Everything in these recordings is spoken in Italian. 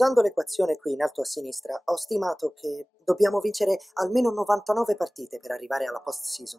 Usando l'equazione qui in alto a sinistra, ho stimato che dobbiamo vincere almeno 99 partite per arrivare alla post-season.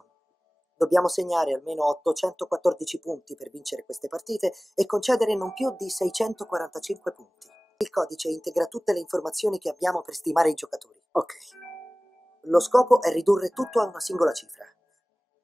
Dobbiamo segnare almeno 814 punti per vincere queste partite e concedere non più di 645 punti. Il codice integra tutte le informazioni che abbiamo per stimare i giocatori. Ok. Lo scopo è ridurre tutto a una singola cifra.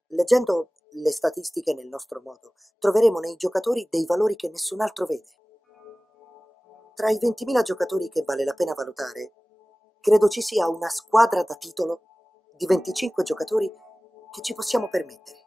Leggendo le statistiche nel nostro modo, troveremo nei giocatori dei valori che nessun altro vede. Tra i 20.000 giocatori che vale la pena valutare, credo ci sia una squadra da titolo di 25 giocatori che ci possiamo permettere,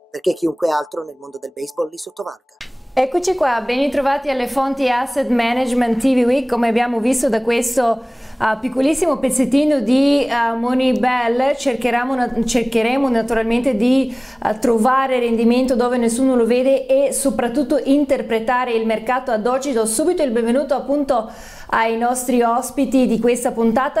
perché chiunque altro nel mondo del baseball li sottovaluta. Eccoci qua, ben ritrovati alle fonti Asset Management TV Week, come abbiamo visto da questo uh, piccolissimo pezzettino di uh, Money Bell, cercheremo, cercheremo naturalmente di uh, trovare rendimento dove nessuno lo vede e soprattutto interpretare il mercato ad oggi. Do subito il benvenuto appunto ai nostri ospiti di questa puntata,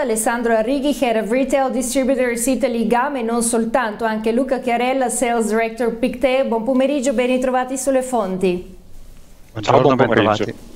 Alessandro Arrighi, Head of Retail Distributors Italy GAM e non soltanto, anche Luca Chiarella, Sales Director Picte. Buon pomeriggio, ben ritrovati sulle fonti. Buongiorno, Ciao, buon pomeriggio.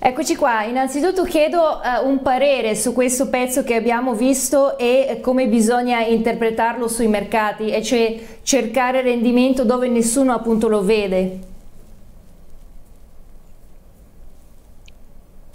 Eccoci qua, innanzitutto chiedo uh, un parere su questo pezzo che abbiamo visto e come bisogna interpretarlo sui mercati, e cioè cercare rendimento dove nessuno appunto lo vede.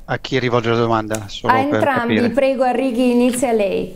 A chi rivolge la domanda? Solo A entrambi, prego Arrighi, inizia lei.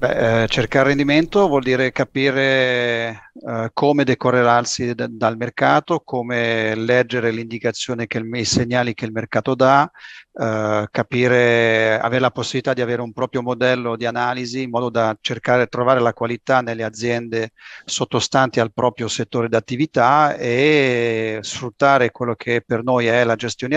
Beh, eh, cercare rendimento vuol dire capire eh, come decorrelarsi d- dal mercato, come leggere l'indicazione che il, i segnali che il mercato dà, eh, capire, avere la possibilità di avere un proprio modello di analisi in modo da cercare di trovare la qualità nelle aziende sottostanti al proprio settore d'attività e sfruttare quello che per noi è la gestione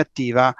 attiva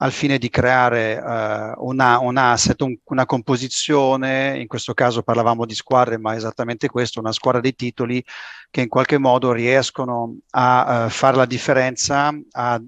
al fine di creare uh, una, un asset, un, una composizione, in questo caso parlavamo di squadre, ma esattamente questo, una squadra di titoli che in qualche modo riescono a uh, fare la differenza, a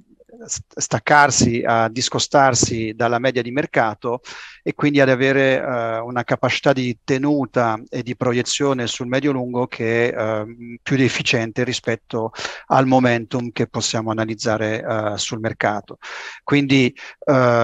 staccarsi, a discostarsi dalla media di mercato e quindi ad avere uh, una capacità di tenuta e di proiezione sul medio-lungo che è uh, più efficiente rispetto al momentum che possiamo analizzare uh, sul mercato. Quindi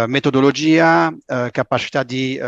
metodologia, capacità di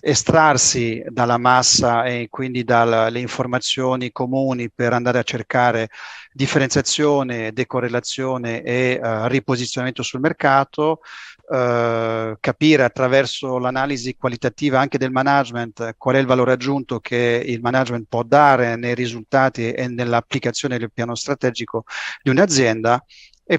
estrarsi dalla massa e quindi dalle informazioni comuni per andare a cercare differenziazione, decorrelazione e uh, riposizionamento sul mercato, uh, capire attraverso l'analisi qualitativa anche del management qual è il valore aggiunto che il management può dare nei risultati e nell'applicazione del piano strategico di un'azienda e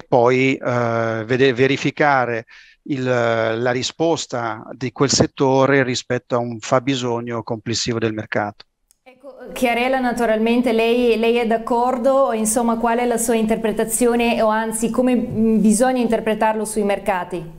poi uh, verificare il, la risposta di quel settore rispetto a un fabbisogno complessivo del mercato. Ecco, Chiarella, naturalmente lei, lei, è d'accordo, insomma qual è la sua interpretazione o anzi come bisogna interpretarlo sui mercati?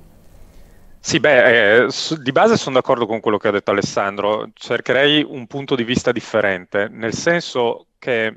Sì, beh, eh, di base sono d'accordo con quello che ha detto Alessandro, cercherei un punto di vista differente, nel senso che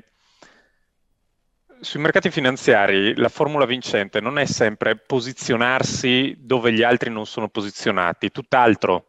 sui mercati finanziari la formula vincente non è sempre posizionarsi dove gli altri non sono posizionati, tutt'altro.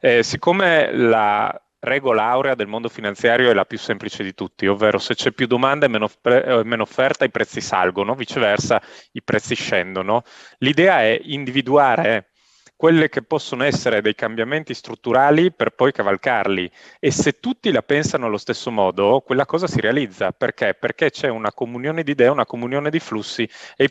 Eh, siccome la regola aurea del mondo finanziario è la più semplice di tutti, ovvero se c'è più domanda e meno, eh, meno offerta i prezzi salgono, viceversa i prezzi scendono, l'idea è individuare quelle che possono essere dei cambiamenti strutturali per poi cavalcarli. E se tutti la pensano allo stesso modo, quella cosa si realizza. Perché? Perché c'è una comunione di idee, una comunione di flussi e i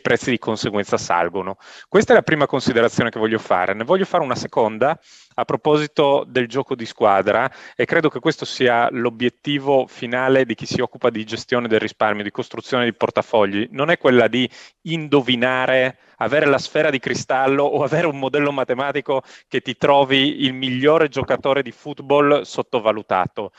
prezzi di conseguenza salgono. Questa è la prima considerazione che voglio fare. Ne voglio fare una seconda a proposito del gioco di squadra e credo che questo sia l'obiettivo finale di chi si occupa di gestione del risparmio, di costruzione di portafogli. Non è quella di indovinare avere la sfera di cristallo o avere un modello matematico che ti trovi il migliore giocatore di football sottovalutato,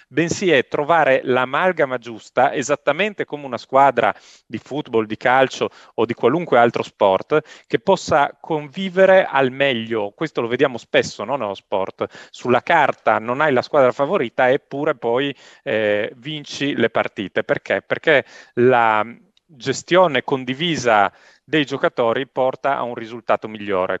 bensì è trovare l'amalgama giusta, esattamente come una squadra di football, di calcio o di qualunque altro sport, che possa convivere al meglio. Questo lo vediamo spesso no, sport. Sulla carta non hai la squadra favorita, eppure poi eh, vinci le partite. Perché? Perché la gestione condivisa dei giocatori porta a un risultato migliore.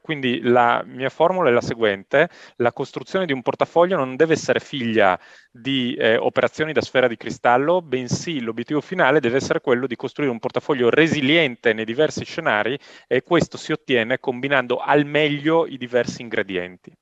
Quindi la mia formula è la seguente, la costruzione di un portafoglio non deve essere figlia di eh, operazioni da sfera di cristallo, bensì l'obiettivo finale deve essere quello di costruire un portafoglio resiliente nei diversi scenari e questo si ottiene combinando al meglio i diversi ingredienti.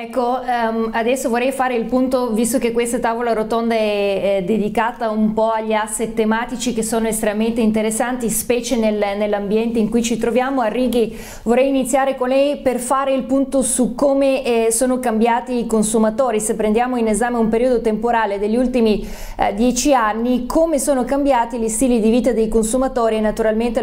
Ecco, um, adesso vorrei fare il punto, visto che questa tavola rotonda è, è, dedicata un po' agli asset tematici che sono estremamente interessanti, specie nel, nell'ambiente in cui ci troviamo. Arrighi, vorrei iniziare con lei per fare il punto su come eh, sono cambiati i consumatori. Se prendiamo in esame un periodo temporale degli ultimi eh, dieci anni, come sono cambiati gli stili di vita dei consumatori e naturalmente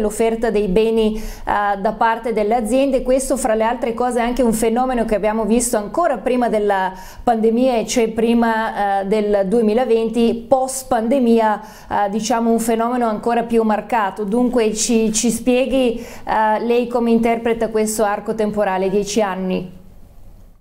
l'offerta dei beni eh, da parte delle aziende. Questo, fra le altre cose, è anche un fenomeno che abbiamo visto ancora ancora prima della pandemia, cioè prima eh, del 2020, post pandemia eh, diciamo un fenomeno ancora più marcato. Dunque ci, ci spieghi eh, lei come interpreta questo arco temporale, dieci anni?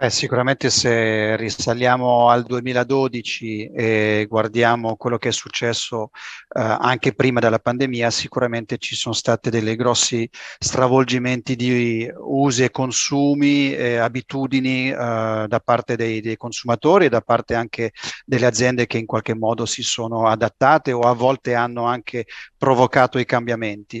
Eh, sicuramente se risaliamo al 2012 e guardiamo quello che è successo anche prima della pandemia, sicuramente ci sono stati dei grossi stravolgimenti di usi e consumi, e abitudini eh, da parte dei, dei, consumatori e da parte anche delle aziende che in qualche modo si sono adattate o a volte hanno anche provocato i cambiamenti.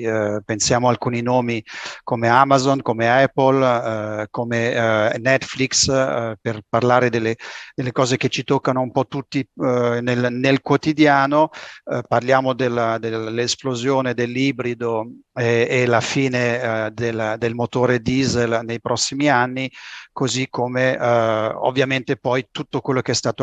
Eh, pensiamo a alcuni nomi come Amazon, come Apple, eh, come eh, Netflix eh, per parlare delle, delle, cose che ci toccano un po' tutti eh, nel, nel, quotidiano, eh, parliamo della, dell'esplosione dell'ibrido e, e la fine eh, del, del, motore diesel nei prossimi anni, così come eh, ovviamente poi tutto quello che è stato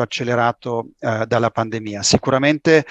accelerato eh, dalla pandemia. Sicuramente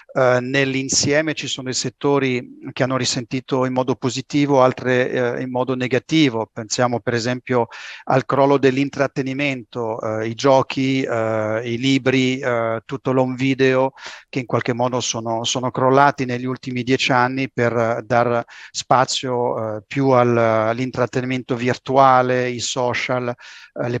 Uh, nell'insieme ci sono i settori che hanno risentito in modo positivo, altre uh, in modo negativo. Pensiamo per esempio al crollo dell'intrattenimento, uh, i giochi, i libri, tutto l'home video che in qualche modo sono, sono crollati negli ultimi dieci anni per dar spazio più al, all'intrattenimento virtuale, i social, le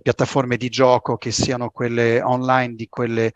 piattaforme di gioco che siano quelle online di quelle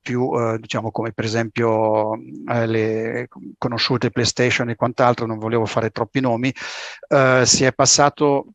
più diciamo come per esempio eh, le conosciute PlayStation e quant'altro, non volevo fare troppi nomi, eh, si è passato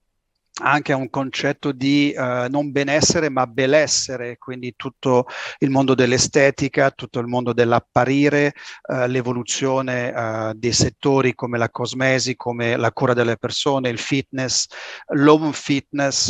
anche a un concetto di uh, non benessere ma belessere, quindi tutto il mondo dell'estetica, tutto il mondo dell'apparire, uh, l'evoluzione uh, dei settori come la cosmesi, come la cura delle persone, il fitness, l'home fitness,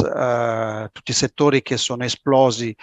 tutti i settori che sono esplosi,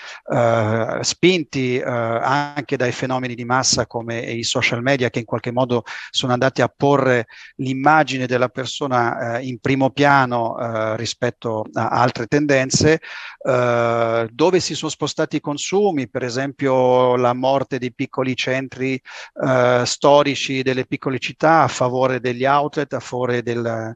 spinti anche dai fenomeni di massa come i social media che in qualche modo sono andati a porre l'immagine della persona in primo piano rispetto rispetto a altre tendenze, eh, dove si sono spostati i consumi, per esempio la morte dei piccoli centri eh, storici delle piccole città a favore degli outlet, a favore del,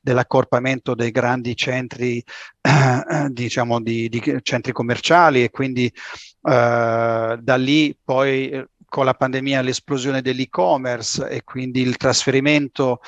dell'accorpamento dei grandi centri, eh, diciamo, di, di, centri commerciali e quindi eh, da lì poi con la pandemia l'esplosione dell'e-commerce e quindi il trasferimento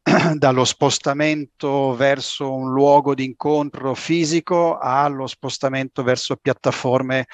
dallo spostamento verso un luogo di incontro fisico allo spostamento verso piattaforme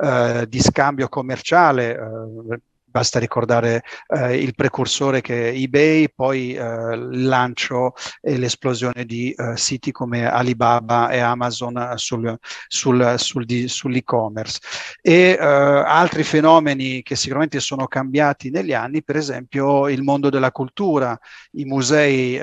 eh, di scambio commerciale. Eh, basta ricordare eh, il precursore che è eBay, poi eh, il lancio e l'esplosione di eh, siti come Alibaba e Amazon sul, sul, sul di, sull'e-commerce. E eh, altri fenomeni che sicuramente sono cambiati negli anni, per esempio il mondo della cultura, i musei, eh,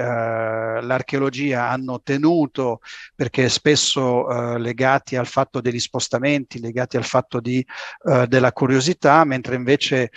l'archeologia hanno tenuto perché spesso eh, legati al fatto degli spostamenti, legati al fatto di, della curiosità, mentre invece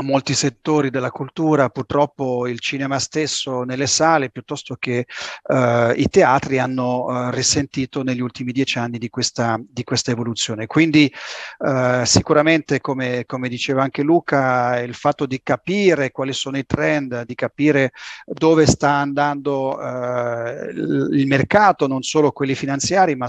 molti settori della cultura, purtroppo il cinema stesso nelle sale piuttosto che uh, i teatri hanno uh, risentito negli ultimi dieci anni di questa, di questa evoluzione. Quindi uh, sicuramente, come, come, diceva anche Luca, il fatto di capire quali sono i trend, di capire dove sta andando il mercato, non solo quelli finanziari, ma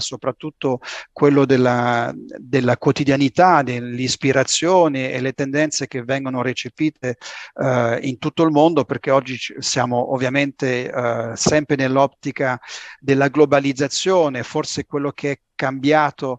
soprattutto quello della, della quotidianità, delle ispirazioni e le tendenze che vengono recepite eh, in tutto il mondo perché oggi siamo ovviamente eh, sempre nell'ottica della globalizzazione, forse quello che è cambiato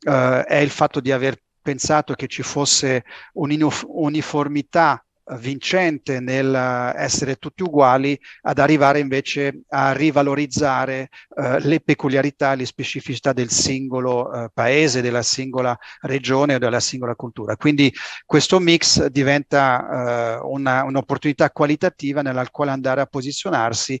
eh, è il fatto di aver pensato che ci fosse un'uniformità vincente nell'essere tutti uguali ad arrivare invece a rivalorizzare eh, le peculiarità, le specificità del singolo eh, paese, della singola regione o della singola cultura. Quindi questo mix diventa eh, una, un'opportunità qualitativa nella quale andare a posizionarsi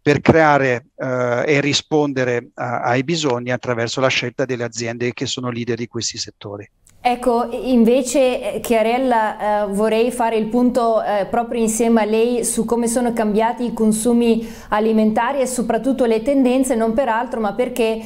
per creare eh, e rispondere ai bisogni attraverso la scelta delle aziende che sono leader di questi settori. Ecco, invece eh, Chiarella eh, vorrei fare il punto eh, proprio insieme a lei su come sono cambiati i consumi alimentari e soprattutto le tendenze, non per altro ma perché eh,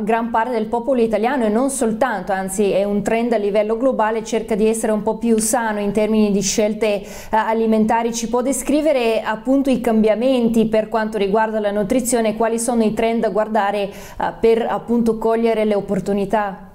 gran parte del popolo italiano e non soltanto, anzi è un trend a livello globale, cerca di essere un po' più sano in termini di scelte eh, alimentari. Ci può descrivere appunto i cambiamenti per quanto riguarda la nutrizione, quali sono i trend da guardare eh, per appunto cogliere le opportunità?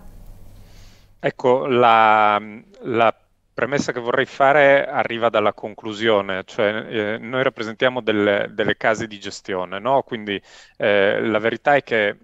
Ecco, la, la, premessa che vorrei fare arriva dalla conclusione, cioè eh, noi rappresentiamo delle, delle, case di gestione, no? quindi eh, la verità è che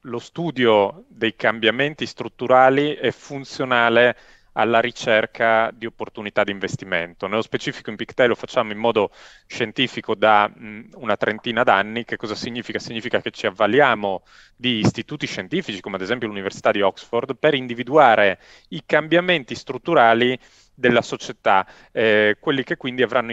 lo studio dei cambiamenti strutturali è funzionale alla ricerca di opportunità di investimento. Nello specifico in Pictet lo facciamo in modo scientifico da mh, una trentina d'anni. Che cosa significa? Significa che ci avvaliamo di istituti scientifici, come ad esempio l'Università di Oxford, per individuare i cambiamenti strutturali della società, eh, quelli che quindi avranno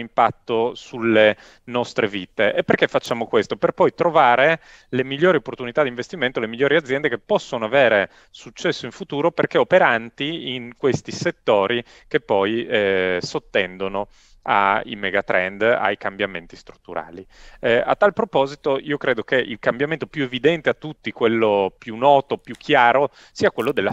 impatto sulle nostre vite. E perché facciamo questo? Per poi trovare le migliori opportunità di investimento, le migliori aziende che possono avere successo in futuro perché operanti in questi settori che poi eh, sottendono ai megatrend, ai cambiamenti strutturali. Eh, a tal proposito, io credo che il cambiamento più evidente a tutti, quello più noto, più chiaro, sia quello della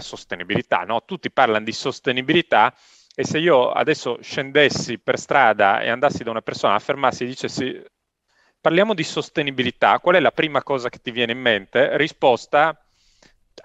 sostenibilità. No? Tutti parlano di sostenibilità, e se io adesso scendessi per strada e andassi da una persona, affermassi e dicessi parliamo di sostenibilità, qual è la prima cosa che ti viene in mente? Risposta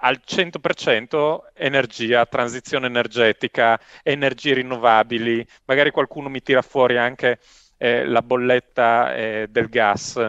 al 100% energia, transizione energetica, energie rinnovabili, magari qualcuno mi tira fuori anche eh, la bolletta eh, del gas.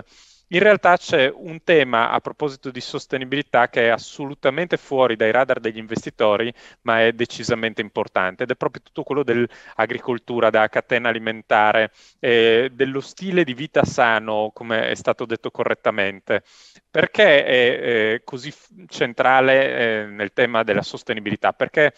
In realtà c'è un tema a proposito di sostenibilità che è assolutamente fuori dai radar degli investitori, ma è decisamente importante ed è proprio tutto quello dell'agricoltura, della catena alimentare, eh, dello stile di vita sano, come è stato detto correttamente. Perché è eh, così centrale eh, nel tema della sostenibilità? Perché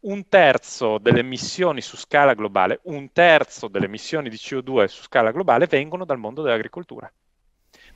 un terzo delle emissioni su scala globale, un terzo delle emissioni di CO2 su scala globale vengono dal mondo dell'agricoltura.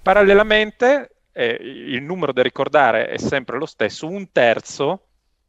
Parallelamente, eh, il numero da ricordare è sempre lo stesso, un terzo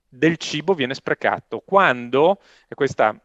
del cibo viene sprecato quando, e questa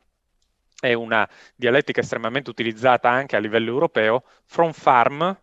è una dialettica estremamente utilizzata anche a livello europeo, from farm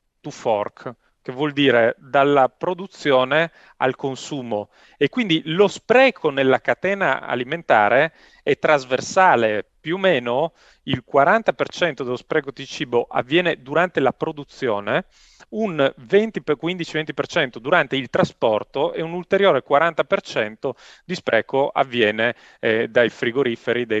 to fork, che vuol dire dalla produzione al consumo. E quindi lo spreco nella catena alimentare è trasversale, più o meno il 40% dello spreco di cibo avviene durante la produzione un 20, 15-20% durante il trasporto e un ulteriore 40% di spreco avviene eh, dai frigoriferi, dai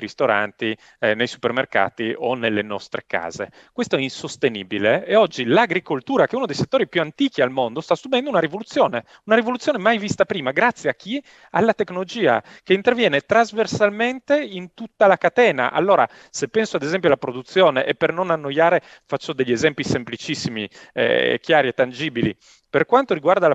ristoranti, eh, nei supermercati o nelle nostre case. Questo è insostenibile e oggi l'agricoltura, che è uno dei settori più antichi al mondo, sta subendo una rivoluzione, una rivoluzione mai vista prima, grazie a chi? Alla tecnologia che interviene trasversalmente in tutta la catena. Allora, se penso ad esempio alla produzione e per non annoiare faccio degli esempi semplicissimi eh, chiari e tangibili. Per quanto riguarda la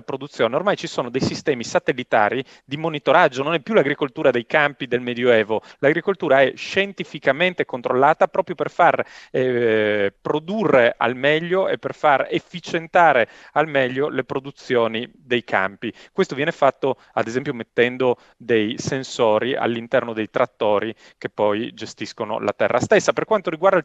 produzione, ormai ci sono dei sistemi satellitari di monitoraggio, non è più l'agricoltura dei campi del Medioevo, l'agricoltura è scientificamente controllata proprio per far eh, produrre al meglio e per far efficientare al meglio le produzioni dei campi. Questo viene fatto ad esempio mettendo dei sensori all'interno dei trattori che poi gestiscono la terra stessa. Per quanto riguarda il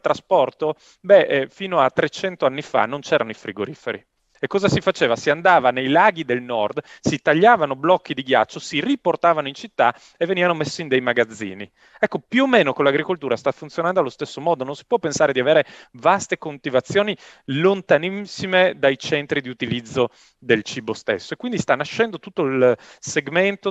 trasporto, beh, eh, fino a 300 anni fa non c'erano i frigoriferi. E cosa si faceva? Si andava nei laghi del nord, si tagliavano blocchi di ghiaccio, si riportavano in città e venivano messi in dei magazzini. Ecco, più o meno con l'agricoltura sta funzionando allo stesso modo. Non si può pensare di avere vaste coltivazioni lontanissime dai centri di utilizzo del cibo stesso. E quindi sta nascendo tutto il segmento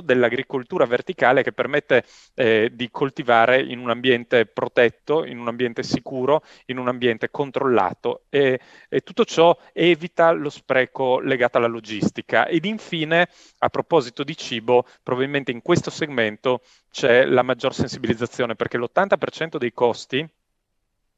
dell'agricoltura verticale che permette eh, di coltivare in un ambiente protetto, in un ambiente sicuro, in un ambiente controllato e, e tutto ciò evita lo spreco legato alla logistica. Ed infine, a proposito di cibo, probabilmente in questo segmento c'è la maggior sensibilizzazione perché l'80% dei costi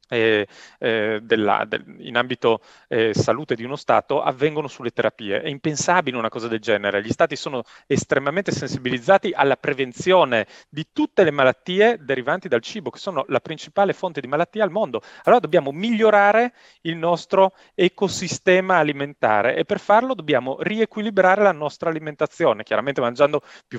eh, eh, della, del, in ambito eh, salute di uno Stato avvengono sulle terapie. È impensabile una cosa del genere. Gli Stati sono estremamente sensibilizzati alla prevenzione di tutte le malattie derivanti dal cibo, che sono la principale fonte di malattia al mondo. Allora dobbiamo migliorare il nostro ecosistema alimentare e per farlo dobbiamo riequilibrare la nostra alimentazione, chiaramente mangiando più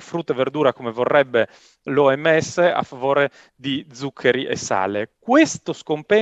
frutta e verdura come vorrebbe l'OMS a favore di zuccheri e sale. Questo scompenso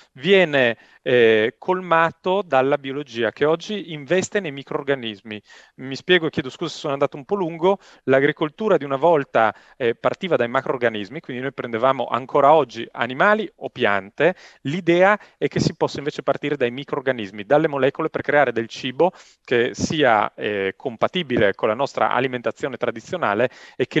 viene eh, colmato dalla biologia che oggi investe nei microorganismi. Mi spiego e chiedo scusa se sono andato un po' lungo, l'agricoltura di una volta eh, partiva dai macroorganismi, quindi noi prendevamo ancora oggi animali o piante, l'idea è che si possa invece partire dai microorganismi, dalle molecole per creare del cibo che sia eh, compatibile con la nostra alimentazione tradizionale e che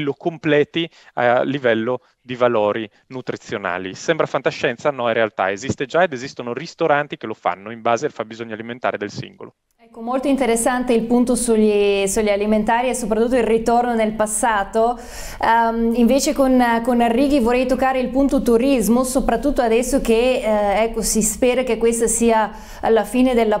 lo completi a livello di valori nutrizionali. Sembra fantascienza, no, è realtà, esiste già ed esistono ristoranti che lo fanno in base al fabbisogno alimentare del singolo. Ecco, molto interessante il punto sugli, sugli, alimentari e soprattutto il ritorno nel passato. Um, invece con, con, Arrighi vorrei toccare il punto turismo, soprattutto adesso che eh, ecco, si spera che questa sia la fine della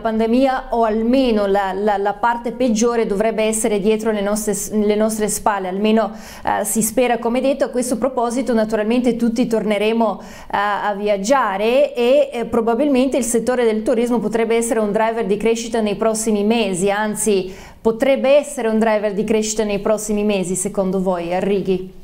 pandemia o almeno la, la, la parte peggiore dovrebbe essere dietro le nostre, le nostre spalle, almeno uh, si spera come detto. A questo proposito naturalmente tutti torneremo uh, a viaggiare e eh, probabilmente il settore del turismo potrebbe essere un driver di crescita nei prossimi prossimi mesi, anzi potrebbe essere un driver di crescita nei prossimi mesi secondo voi, Arrighi?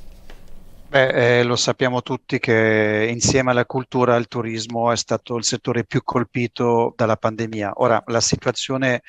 Beh, eh, lo sappiamo tutti che insieme alla cultura il turismo è stato il settore più colpito dalla pandemia. Ora, la situazione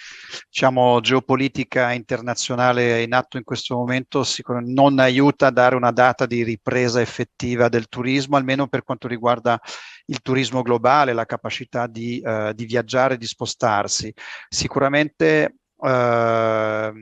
diciamo, geopolitica internazionale in atto in questo momento non aiuta a dare una data di ripresa effettiva del turismo, almeno per quanto riguarda il turismo globale, la capacità di, uh, di viaggiare, di spostarsi. Sicuramente uh,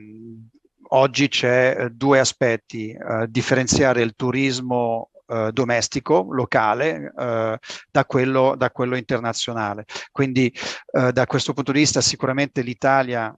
oggi c'è eh, due aspetti, uh, differenziare il turismo domestico, locale, da quello, da, quello, internazionale. Quindi da questo punto di vista sicuramente l'Italia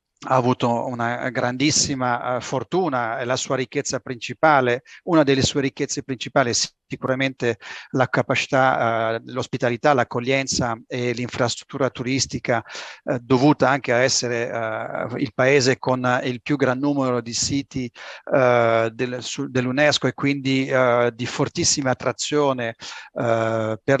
ha avuto una grandissima uh, fortuna la sua ricchezza principale, una delle sue ricchezze principali sicuramente la capacità, uh, l'ospitalità, l'accoglienza e l'infrastruttura turistica uh, dovuta anche a essere il paese con il più gran numero di siti del, su, dell'UNESCO e quindi di fortissima attrazione per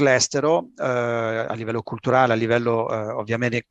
l'estero a livello culturale, a livello ovviamente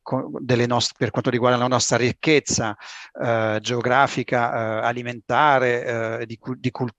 nostre, per quanto riguarda la nostra ricchezza eh, geografica, eh, alimentare, eh, di, di cultura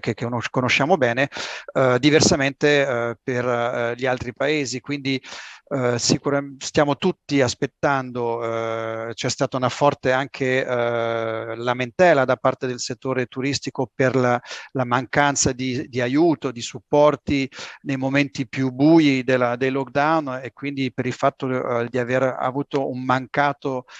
che, che, conosciamo bene, eh, diversamente eh, per eh, gli altri paesi. Quindi eh, sicuramente stiamo tutti aspettando, eh, c'è stata una forte anche lamentela da parte del settore turistico per la, la mancanza di, di, aiuto, di supporti nei momenti più bui della, dei lockdown e quindi per il fatto di aver avuto un mancato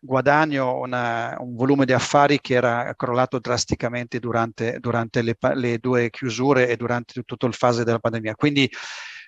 guadagno, una, un volume di affari che era crollato drasticamente durante, durante le, le due chiusure e durante tutta la fase della pandemia. Quindi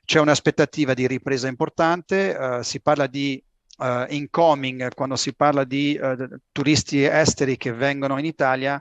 c'è un'aspettativa di ripresa importante, uh, si parla di uh, incoming quando si parla di uh, turisti esteri che vengono in Italia,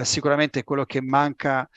sicuramente quello che manca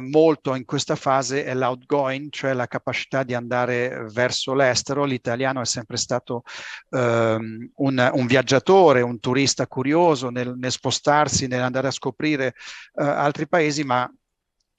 molto in questa fase è l'outgoing, cioè la capacità di andare verso l'estero. L'italiano è sempre stato um, un, un, viaggiatore, un turista curioso nel, nel spostarsi, nell'andare a scoprire altri paesi, ma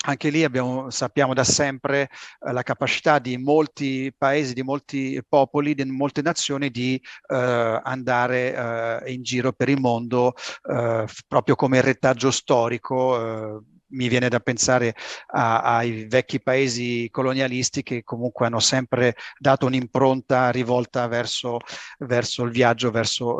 anche lì abbiamo, sappiamo da sempre eh, la capacità di molti paesi, di molti popoli, di molte nazioni di eh, andare eh, in giro per il mondo eh, proprio come retaggio storico eh, mi viene da pensare a, ai vecchi paesi colonialisti che comunque hanno sempre dato un'impronta rivolta verso, verso il viaggio, verso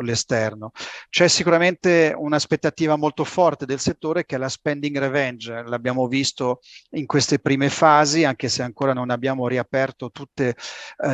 l'esterno. C'è sicuramente un'aspettativa molto forte del settore che è la spending revenge, l'abbiamo visto in queste prime fasi, anche se ancora non abbiamo riaperto tutti eh,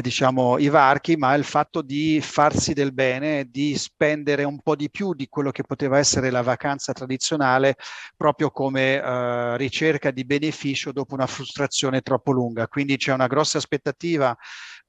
diciamo, i varchi, ma il fatto di farsi del bene, di spendere un po' di più di quello che poteva essere la vacanza tradizionale, proprio come eh, eh, ricerca di beneficio dopo una frustrazione troppo lunga. Quindi c'è una grossa aspettativa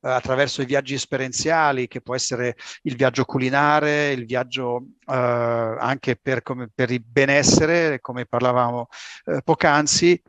eh, attraverso i viaggi esperienziali, che può essere il viaggio culinare, il viaggio eh, anche per, come, per, il benessere, come parlavamo eh, poc'anzi,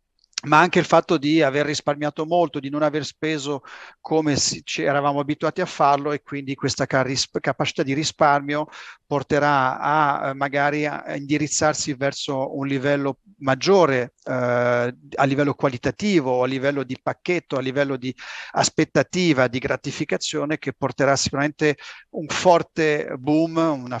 ma anche il fatto di aver risparmiato molto, di non aver speso come si, eravamo abituati a farlo e quindi questa capacità di risparmio porterà a eh, magari a indirizzarsi verso un livello maggiore eh, a livello qualitativo, a livello di pacchetto, a livello di aspettativa, di gratificazione che porterà sicuramente un forte boom, una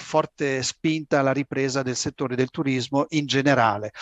forte spinta alla ripresa del settore del turismo in generale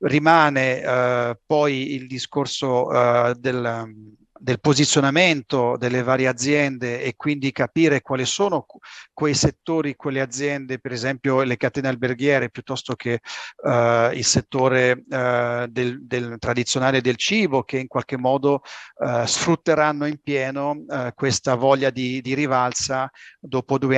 rimane eh, poi il discorso eh, del, del, posizionamento delle varie aziende e quindi capire quali sono quei settori, quelle aziende, per esempio le catene alberghiere piuttosto che eh, il settore eh, del, del, tradizionale del cibo che in qualche modo eh, sfrutteranno in pieno eh, questa voglia di, di, rivalsa dopo due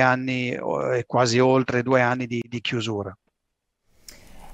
anni e quasi oltre due anni di, di chiusura.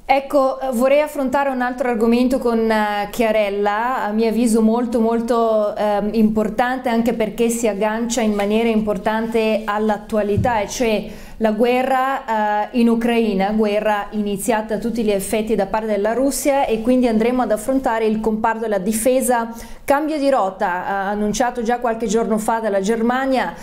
Ecco, eh, vorrei affrontare un altro argomento con uh, Chiarella, a mio avviso molto molto uh, importante anche perché si aggancia in maniera importante all'attualità, e cioè la guerra uh, in Ucraina, guerra iniziata a tutti gli effetti da parte della Russia e quindi andremo ad affrontare il comparto della difesa. Cambio di rotta, annunciato già qualche giorno fa dalla Germania,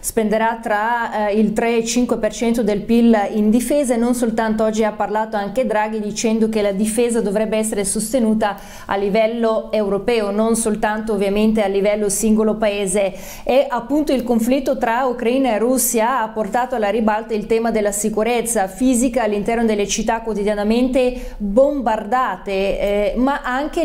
spenderà tra il 3 e il 5% del PIL in difesa e non soltanto oggi ha parlato anche Draghi dicendo che la difesa dovrebbe essere sostenuta a livello europeo, non soltanto ovviamente a livello singolo paese. E appunto il conflitto tra Ucraina e Russia ha portato alla ribalta il tema della sicurezza fisica all'interno delle città quotidianamente bombardate, eh, ma anche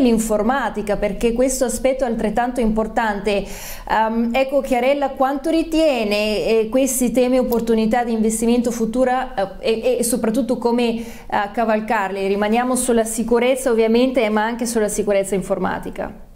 l'informatica, perché questo aspetto è altrettanto importante. Um, ecco Chiarella, quanto ritiene eh, questi temi opportunità di investimento futura eh, e, e, soprattutto come eh, cavalcarli? rimaniamo sulla sicurezza ovviamente, ma anche sulla sicurezza informatica.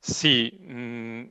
Sì, mh, mm,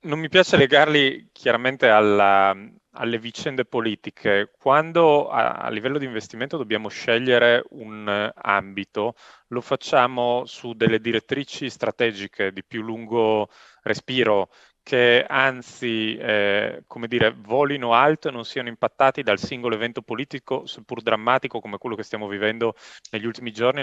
non mi piace legarli chiaramente alla, alle vicende politiche. Quando a, a, livello di investimento dobbiamo scegliere un ambito, lo facciamo su delle direttrici strategiche di più lungo respiro che anzi, eh, come dire, volino alto e non siano impattati dal singolo evento politico, seppur drammatico come quello che stiamo vivendo negli ultimi giorni e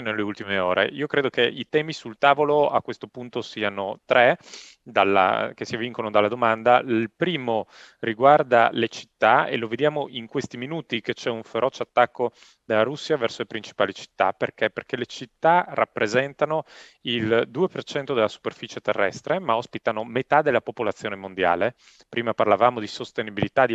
nelle ultime ore. Io credo che i temi sul tavolo a questo punto siano tre dalla, che si vincono dalla domanda. Il primo riguarda le città e lo vediamo in questi minuti che c'è un feroce attacco della Russia verso le principali città. Perché? Perché le città rappresentano il 2% della superficie terrestre, ma ospitano metà della popolazione mondiale. Prima parlavamo di sostenibilità di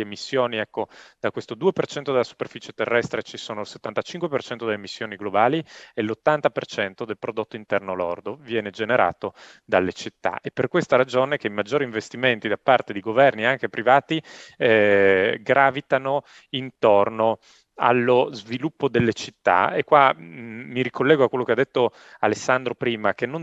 emissioni, ecco, da questo 2% della superficie terrestre ci sono il 75% delle emissioni globali e l'80% del prodotto interno lordo viene generato dalle città. E per questa ragione che i maggiori investimenti da parte di governi anche privati eh, gravitano intorno allo sviluppo delle città e qua mh, mm, mi ricollego a quello che ha detto Alessandro prima, che non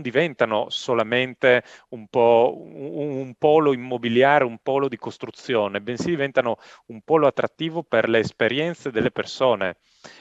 diventano solamente un, po', un, un polo immobiliare, un polo di costruzione, bensì diventano un polo attrattivo per le esperienze delle persone.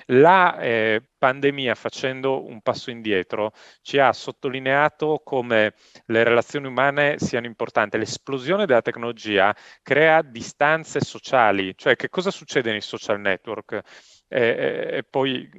La eh, pandemia, facendo un passo indietro, ci ha sottolineato come le relazioni umane siano importanti. L'esplosione della tecnologia crea distanze sociali, cioè che cosa succede nei social network? Eh, e poi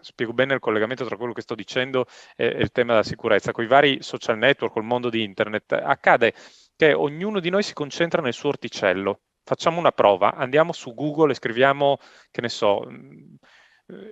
spiego bene il collegamento tra quello che sto dicendo e, e il tema della sicurezza. Con i vari social network, col mondo di internet, accade che ognuno di noi si concentra nel suo orticello facciamo una prova, andiamo su Google e scriviamo, che ne so, mm,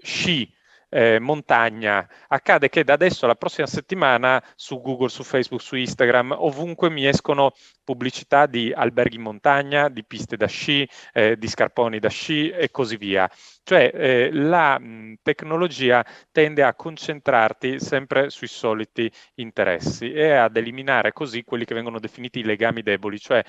sci, eh, montagna. Accade che da adesso alla prossima settimana su Google, su Facebook, su Instagram, ovunque mi escono pubblicità di alberghi in montagna, di piste da sci, eh, di scarponi da sci e così via. Cioè eh, la mh, tecnologia tende a concentrarti sempre sui soliti interessi e ad eliminare così quelli che vengono definiti i legami deboli, cioè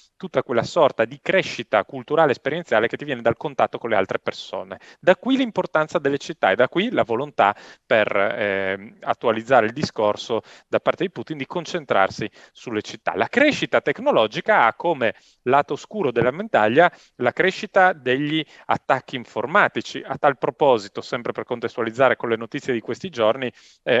tutta quella sorta di crescita culturale esperienziale che ti viene dal contatto con le altre persone. Da qui l'importanza delle città e da qui la volontà per eh, attualizzare il discorso da parte di Putin di concentrarsi sulle città. La crescita tecnologica ha come lato oscuro della medaglia la crescita degli attacchi informatici. A tal proposito, sempre per contestualizzare con le notizie di questi giorni, eh,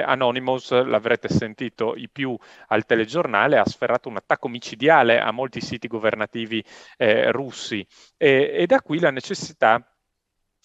Anonymous, l'avrete sentito i più al telegiornale, ha sferrato un attacco micidiale a molti siti governativi eh, russi. E, e da qui la necessità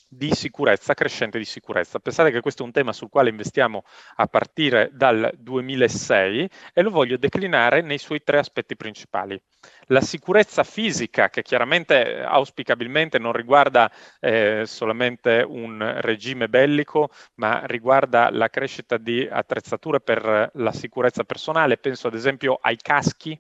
di sicurezza, crescente di sicurezza. Pensate che questo è un tema sul quale investiamo a partire dal 2006 e lo voglio declinare nei suoi tre aspetti principali. La sicurezza fisica, che chiaramente auspicabilmente non riguarda eh, solamente un regime bellico, ma riguarda la crescita di attrezzature per la sicurezza personale, penso ad esempio ai caschi,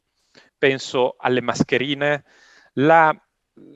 penso alle mascherine, la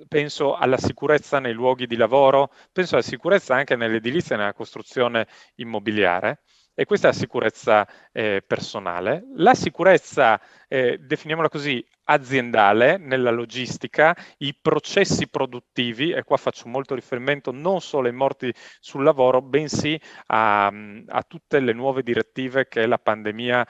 penso alla sicurezza nei luoghi di lavoro, penso alla sicurezza anche nell'edilizia e nella costruzione immobiliare e questa è la sicurezza eh, personale. La sicurezza, eh, definiamola così, aziendale nella logistica, i processi produttivi, e qua faccio molto riferimento non solo ai morti sul lavoro, bensì a, a tutte le nuove direttive che la pandemia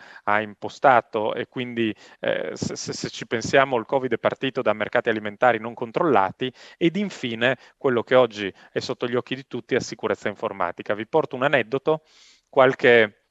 ha impostato e quindi eh, se, se, ci pensiamo il Covid è partito da mercati alimentari non controllati ed infine quello che oggi è sotto gli occhi di tutti è sicurezza informatica. Vi porto un aneddoto, qualche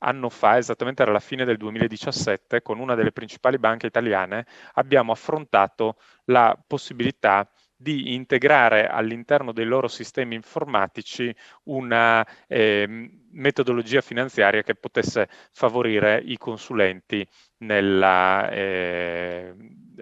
anno fa, esattamente alla fine del 2017, con una delle principali banche italiane, abbiamo affrontato la possibilità di integrare all'interno dei loro sistemi informatici una eh, metodologia finanziaria che potesse favorire i consulenti nella eh,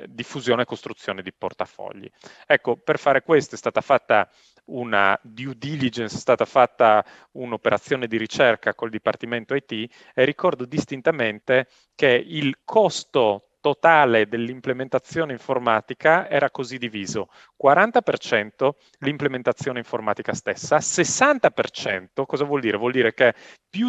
diffusione e costruzione di portafogli. Ecco, per fare questo è stata fatta una due diligence, è stata fatta un'operazione di ricerca col Dipartimento IT e ricordo distintamente che il costo totale dell'implementazione informatica era così diviso. 40% l'implementazione informatica stessa, 60% cosa vuol dire? Vuol dire che più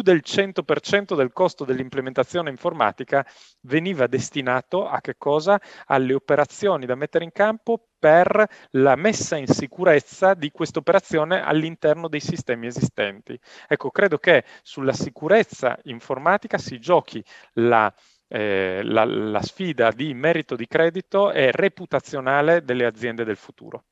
del 100% del costo dell'implementazione informatica veniva destinato a che cosa? Alle operazioni da mettere in campo per la messa in sicurezza di questa operazione all'interno dei sistemi esistenti. Ecco, credo che sulla sicurezza informatica si giochi la eh, la, la sfida di merito di credito e reputazionale delle aziende del futuro.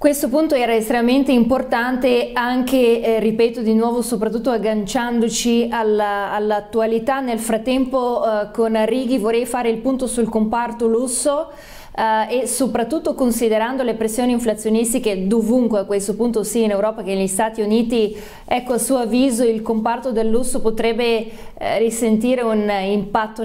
Questo punto era estremamente importante anche, eh, ripeto di nuovo, soprattutto agganciandoci alla, all'attualità. Nel frattempo eh, con Righi vorrei fare il punto sul comparto lusso eh, e soprattutto considerando le pressioni inflazionistiche dovunque a questo punto sia in Europa che negli Stati Uniti, ecco a suo avviso il comparto del lusso potrebbe eh, risentire un impatto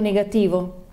negativo?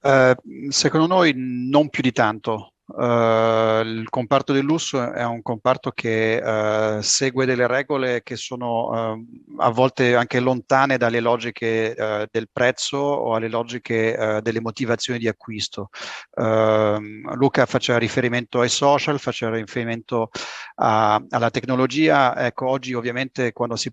Uh, secondo noi non più di tanto, Uh, il comparto del lusso è un comparto che uh, segue delle regole che sono uh, a volte anche lontane dalle logiche del prezzo o alle logiche delle motivazioni di acquisto. Ehm, Luca faceva riferimento ai social, faceva riferimento a, alla tecnologia. Ecco, oggi ovviamente quando si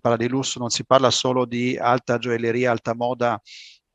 parla di lusso non si parla solo di alta gioielleria, alta moda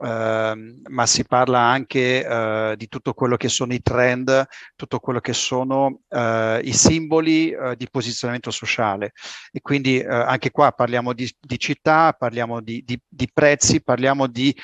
Uh, ma si parla anche uh, di tutto quello che sono i trend, tutto quello che sono uh, i simboli eh, di posizionamento sociale. E quindi anche qua parliamo di, di città, parliamo di, di, di, prezzi, parliamo di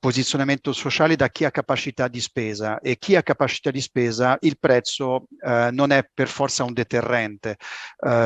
posizionamento sociale da chi ha capacità di spesa e chi ha capacità di spesa il prezzo non è per forza un deterrente.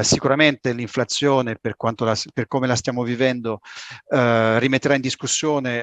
sicuramente l'inflazione, per, la, per, come la stiamo vivendo, rimetterà in discussione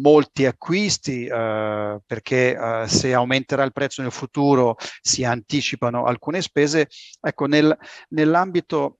molti acquisti eh, perché eh, se aumenterà il prezzo nel futuro si anticipano alcune spese. Ecco, nel, nell'ambito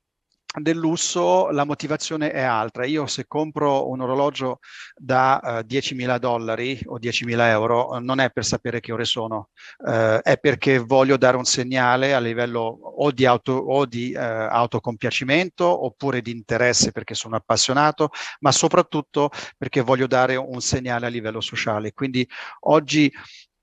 del lusso la motivazione è altra. Io se compro un orologio da eh, 10.000 dollari o 10.000 euro non è per sapere che ore sono, uh, è perché voglio dare un segnale a livello o di, auto, o di uh, autocompiacimento oppure di interesse perché sono appassionato, ma soprattutto perché voglio dare un segnale a livello sociale. Quindi oggi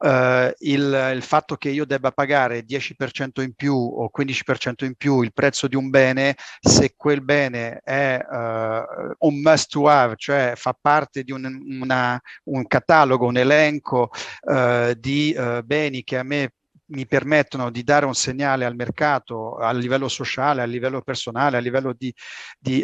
Uh, il, il, fatto che io debba pagare 10% in più o 15% in più il prezzo di un bene, se quel bene è uh, un must to have, cioè fa parte di un, una, un catalogo, un elenco uh, di beni che a me mi permettono di dare un segnale al mercato a livello sociale, a livello personale, a livello di, di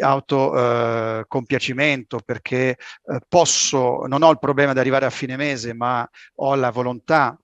autocompiacimento, eh, perché eh, posso, non ho il problema di arrivare a fine mese, ma ho la volontà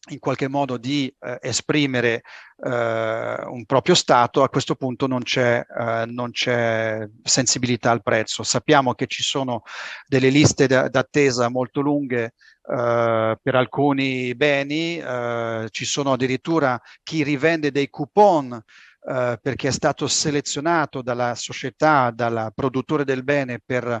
in qualche modo di eh, esprimere eh, un proprio stato, a questo punto non c'è, eh, non c'è, sensibilità al prezzo. Sappiamo che ci sono delle liste d'attesa molto lunghe Uh, per alcuni beni, uh, ci sono addirittura chi rivende dei coupon eh, perché è stato selezionato dalla società, dal produttore del bene per,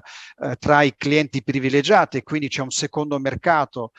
tra i clienti privilegiati e quindi c'è un secondo mercato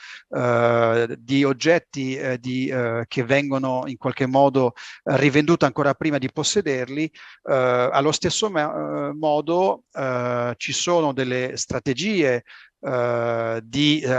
di oggetti di, che vengono in qualche modo rivenduti ancora prima di possederli. allo stesso modo ci sono delle strategie Uh, di uh,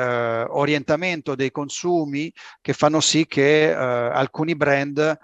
orientamento dei consumi che fanno sì che uh, alcuni brand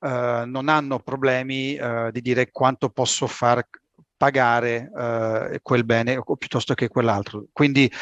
non hanno problemi di dire quanto posso far pagare quel bene o piuttosto che quell'altro. Quindi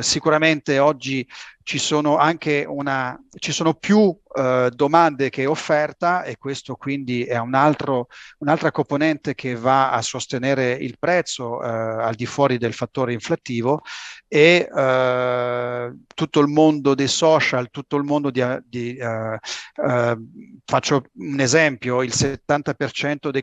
sicuramente oggi ci sono anche una, ci sono più eh, domande che offerta e questo quindi è un altro, un'altra componente che va a sostenere il prezzo eh, al di fuori del fattore inflattivo e eh, tutto il mondo dei social, tutto il mondo di, di eh, eh, faccio un esempio, il 70% dei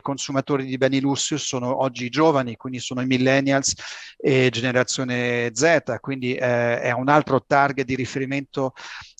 consumatori di beni lusso sono oggi giovani, quindi sono i millennials e generazione Z, quindi è un altro target di riferimento riferimento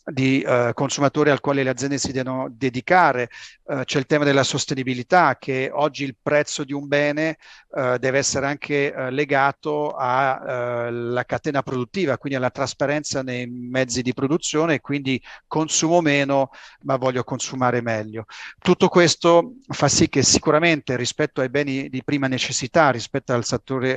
di eh, consumatori al quale le aziende si devono dedicare. Eh, c'è il tema della sostenibilità, che oggi il prezzo di un bene eh, deve essere anche eh, legato alla eh, catena produttiva, quindi alla trasparenza nei mezzi di produzione e quindi consumo meno, ma voglio consumare meglio. Tutto questo fa sì che sicuramente rispetto ai beni di prima necessità, rispetto al settore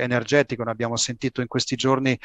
energetico, ne abbiamo sentito in questi giorni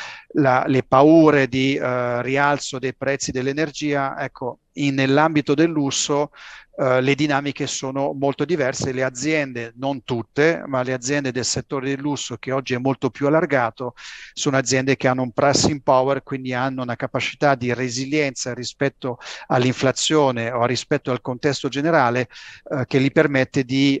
la, le paure di eh, rialzo dei prezzi delle dell'energia, ecco, in, nell'ambito del lusso Uh, le dinamiche sono molto diverse. Le aziende, non tutte, ma le aziende del settore del lusso, che oggi è molto più allargato, sono aziende che hanno un pricing power, quindi hanno una capacità di resilienza rispetto all'inflazione o rispetto al contesto generale uh, che gli permette di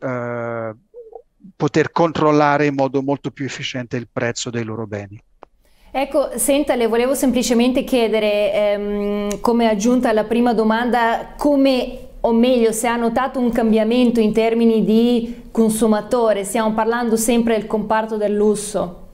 uh, poter controllare in modo molto più efficiente il prezzo dei loro beni. Ecco, senta, le volevo semplicemente chiedere, ehm, come aggiunta alla prima domanda, come o meglio se ha notato un cambiamento in termini di consumatore, stiamo parlando sempre del comparto del lusso?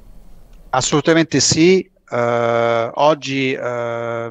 Assolutamente sì, Uh, oggi uh,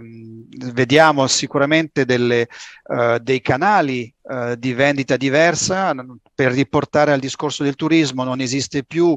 vediamo sicuramente delle, uh, dei canali di vendita diversa. Per riportare al discorso del turismo, non esiste più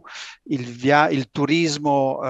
il, via- il turismo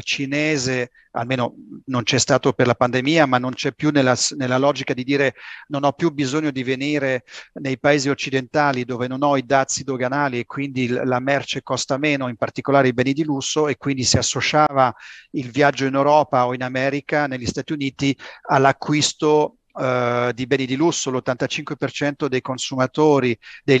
cinese almeno non c'è stato per la pandemia, ma non c'è più nella, nella, logica di dire non ho più bisogno di venire nei paesi occidentali dove non ho i dazi doganali e quindi la merce costa meno, in particolare i beni di lusso, e quindi si associava il viaggio in Europa o in America, negli Stati Uniti, all'acquisto Uh, di beni di lusso, l'85% dei consumatori, dei,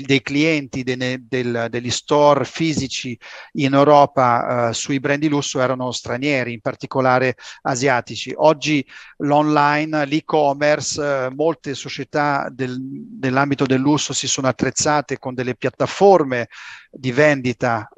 dei clienti de, del, degli store fisici in Europa uh, sui brand di lusso erano stranieri, in particolare asiatici. Oggi l'online, l'e-commerce, uh, molte società del, dell'ambito del lusso si sono attrezzate con delle piattaforme di vendita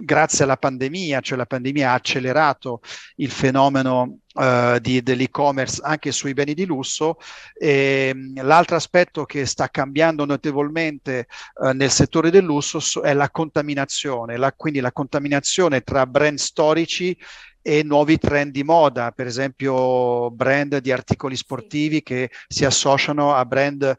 grazie alla pandemia, cioè la pandemia ha accelerato il fenomeno uh, di, dell'e-commerce anche sui beni di lusso. E, ehm, l'altro aspetto che sta cambiando notevolmente uh, nel settore del lusso è la contaminazione, la, quindi la contaminazione tra brand storici e nuovi trend di moda, per esempio brand di articoli sportivi che si associano a brand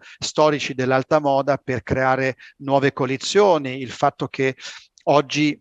storici dell'alta moda per creare nuove collezioni, il fatto che oggi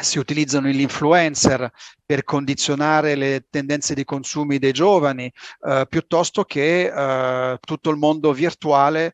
si utilizzano gli influencer per condizionare le tendenze di consumi dei giovani, eh, piuttosto che eh, tutto il mondo virtuale, eh,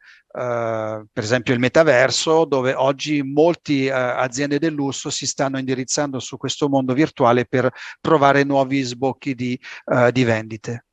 per esempio il metaverso, dove oggi molte eh, aziende del lusso si stanno indirizzando su questo mondo virtuale per trovare nuovi sbocchi di, eh, di vendite.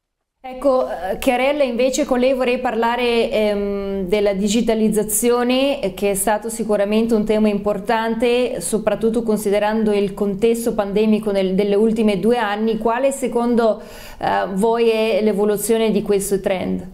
Ecco, eh, Chiarella, invece con lei vorrei parlare ehm, della digitalizzazione, eh, che è stato sicuramente un tema importante, soprattutto considerando il contesto pandemico nel, delle ultime due anni. Quale secondo eh, voi è l'evoluzione di questo trend?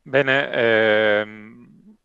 Bene, ehm,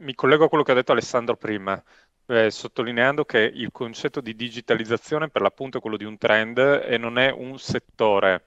mi collego a quello che ha detto Alessandro prima eh, sottolineando che il concetto di digitalizzazione per l'appunto è quello di un trend e non è un settore.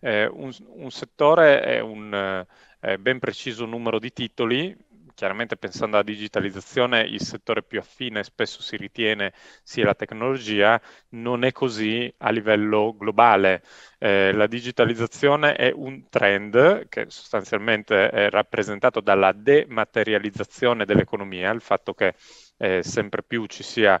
Eh, un, un, settore è un eh, ben preciso numero di titoli chiaramente pensando alla digitalizzazione il settore più affine spesso si ritiene sia la tecnologia, non è così a livello globale. Eh, la digitalizzazione è un trend che sostanzialmente è rappresentato dalla dematerializzazione dell'economia, il fatto che eh, sempre più ci sia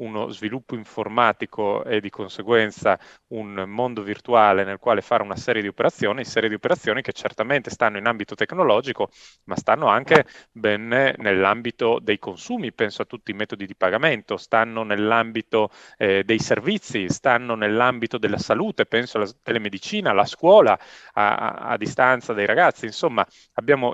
uno sviluppo informatico e di conseguenza un mondo virtuale nel quale fare una serie di operazioni, serie di operazioni che certamente stanno in ambito tecnologico, ma stanno anche ben nell'ambito dei consumi, penso a tutti i metodi di pagamento, stanno nell'ambito eh, dei servizi, stanno nell'ambito della salute, penso alla telemedicina, alla scuola, a, a, a distanza dei ragazzi, insomma abbiamo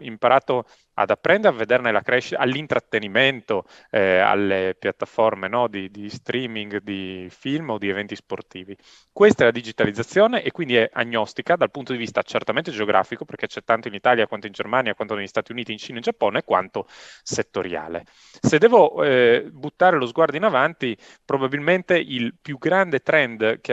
imparato ad apprendere a vederne la crescita, all'intrattenimento, eh, alle piattaforme no, di, di, streaming di film o di eventi sportivi. Questa è la digitalizzazione e quindi è agnostica dal punto di vista certamente geografico, perché c'è tanto in Italia quanto in Germania, quanto negli Stati Uniti, in Cina e in Giappone, quanto settoriale. Se devo eh, buttare lo sguardo in avanti, probabilmente il più grande trend che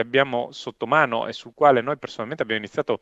abbiamo sotto mano e sul quale noi personalmente abbiamo iniziato a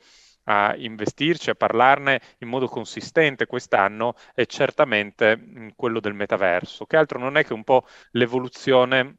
investirci, a parlarne in modo consistente quest'anno è certamente quello del metaverso, che altro non è che un po' l'evoluzione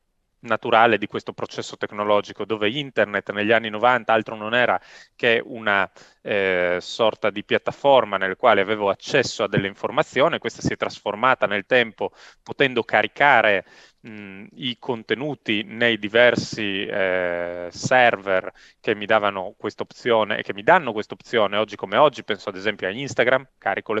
naturale di questo processo tecnologico, dove internet negli anni 90 altro non era che una eh, sorta di piattaforma nel quale avevo accesso a delle informazioni, questa si è trasformata nel tempo potendo caricare mh, i contenuti nei diversi eh, server che mi davano questa opzione e che mi danno questa opzione oggi come oggi, penso ad esempio a Instagram, carico le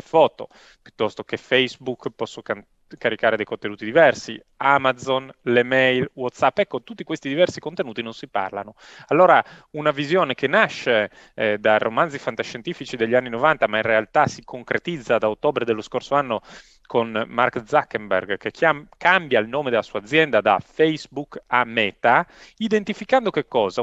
foto, piuttosto che Facebook posso can- caricare dei contenuti diversi, Amazon, le mail, WhatsApp, ecco, tutti questi diversi contenuti non si parlano. Allora, una visione che nasce eh, da romanzi fantascientifici degli anni 90, ma in realtà si concretizza da ottobre dello scorso anno con Mark Zuckerberg che chiam- cambia il nome della sua azienda da Facebook a Meta, identificando che cosa?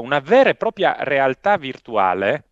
Una vera e propria realtà virtuale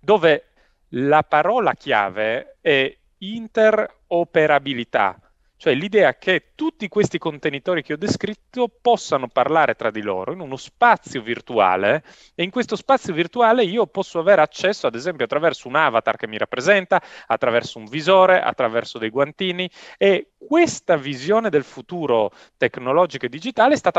dove la parola chiave è interoperabilità cioè l'idea che tutti questi contenitori che ho descritto possano parlare tra di loro in uno spazio virtuale e in questo spazio virtuale io posso avere accesso ad esempio attraverso un avatar che mi rappresenta, attraverso un visore, attraverso dei guantini e questa visione del futuro tecnologico e digitale è stata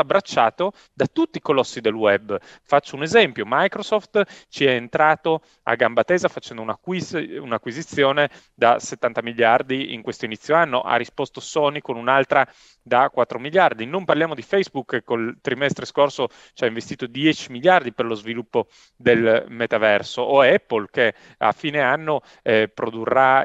abbracciata da tutti i colossi del web. Faccio un esempio, Microsoft ci è entrato a gamba tesa facendo un'acquisizione da 70 miliardi in questo inizio anno, ha risposto Sony con un'altra da 4 miliardi. Non parliamo di Facebook che col trimestre scorso ci ha investito 10 miliardi per lo sviluppo del metaverso o Apple che a fine anno eh, produrrà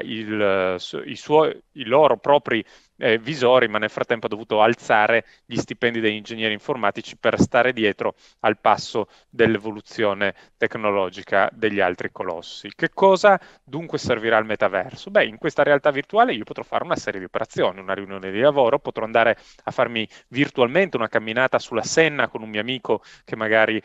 il, i, suoi, i loro propri eh, visori, ma nel frattempo ha dovuto alzare gli stipendi degli ingegneri informatici per stare dietro al passo dell'evoluzione tecnologica degli altri colossi. Che cosa dunque servirà il metaverso? Beh, in questa realtà virtuale io potrò fare una serie di operazioni, una riunione di lavoro, potrò andare a farmi virtualmente una camminata sulla Senna con un mio amico che magari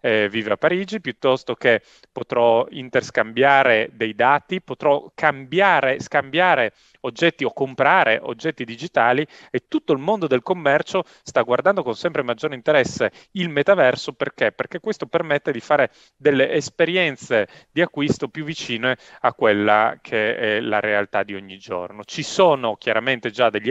eh, vive a Parigi, piuttosto che potrò interscambiare dei dati, potrò cambiare, scambiare oggetti o comprare oggetti digitali e tutto il mondo del commercio sta guardando con sempre maggiore interesse il metaverso perché? Perché questo permette di fare delle esperienze di acquisto più vicine a quella che è la realtà di ogni giorno. Ci sono chiaramente già degli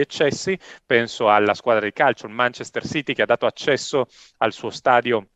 eccessi, penso alla squadra di calcio, il Manchester City che ha dato accesso al suo stadio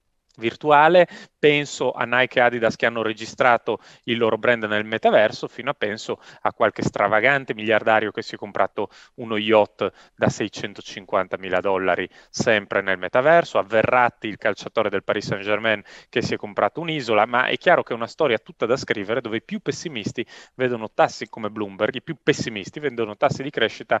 virtuale, penso a Nike e Adidas che hanno registrato il loro brand nel metaverso, fino a penso a qualche stravagante miliardario che si è comprato uno yacht da 650 mila dollari sempre nel metaverso, a Verratti, il calciatore del Paris Saint Germain che si è comprato un'isola, ma è chiaro che è una storia tutta da scrivere dove i più pessimisti vedono tassi come Bloomberg, i più pessimisti vedono tassi di crescita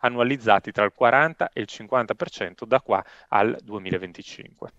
annualizzati tra il 40 e il 50% da qua al 2025.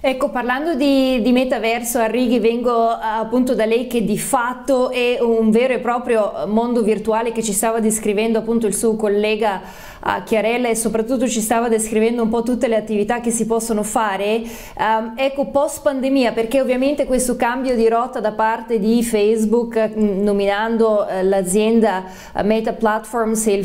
Ecco, parlando di, di, metaverso, Arrighi, vengo appunto da lei che di fatto è un vero e proprio mondo virtuale che ci stava descrivendo appunto il suo collega uh, Chiarella e soprattutto ci stava descrivendo un po' tutte le attività che si possono fare, um, ecco post pandemia perché ovviamente questo cambio di rotta da parte di Facebook mm, nominando uh, l'azienda uh, Meta Platforms e il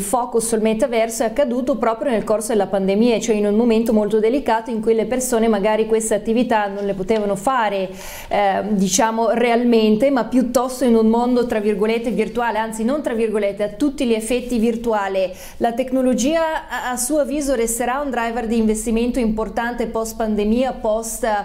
focus sul metaverso è accaduto proprio nel corso della pandemia, cioè in un momento molto delicato in cui le persone magari queste attività non le potevano fare eh, diciamo realmente, ma piuttosto in un mondo tra virgolette virtuale, anzi non tra virgolette, a tutti gli effetti virtuale. La tecnologia a, a suo avviso resterà un driver di investimento importante post pandemia, post eh,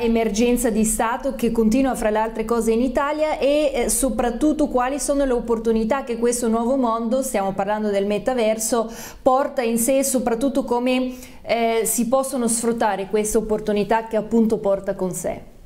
emergenza di Stato che continua fra le altre cose in Italia e eh, soprattutto quali sono le opportunità che questo nuovo mondo, stiamo parlando del metaverso, porta in sé e soprattutto come eh, si possono sfruttare queste opportunità che appunto porta con sé.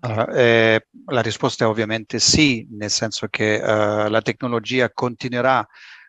Allora, eh, la risposta è ovviamente sì, nel senso che eh, la tecnologia continuerà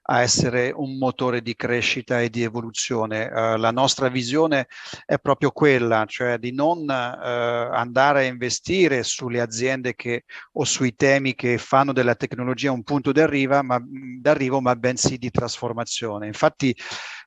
a essere un motore di crescita e di evoluzione. Uh, la nostra visione è proprio quella, cioè di non uh, andare a investire sulle aziende che, o sui temi che fanno della tecnologia un punto d'arrivo, ma, d'arrivo, ma bensì di trasformazione. Infatti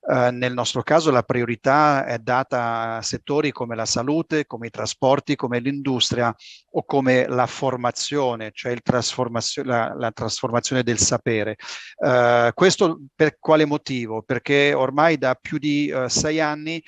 eh, nel nostro caso la priorità è data a settori come la salute, come i trasporti, come l'industria o come la formazione, cioè trasformazio- la, la, trasformazione del sapere. Uh, questo per quale motivo? Perché ormai da più di uh, sei anni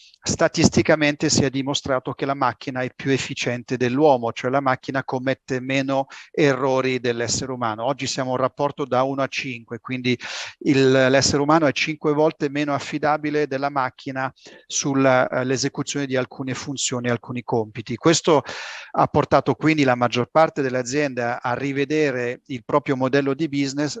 statisticamente si è dimostrato che la macchina è più efficiente dell'uomo, cioè la macchina commette meno errori dell'essere umano. Oggi siamo un rapporto da 1 a 5, quindi il, l'essere umano è 5 volte meno affidabile della macchina sull'esecuzione uh, di alcune funzioni, alcuni compiti. Questo ha portato quindi la maggior parte delle aziende a, a rivedere il proprio modello di business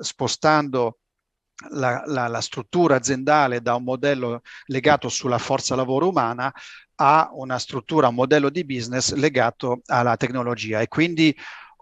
spostando la, la, la, struttura aziendale da un modello legato sulla forza lavoro umana a una struttura, un modello di business legato alla tecnologia. E quindi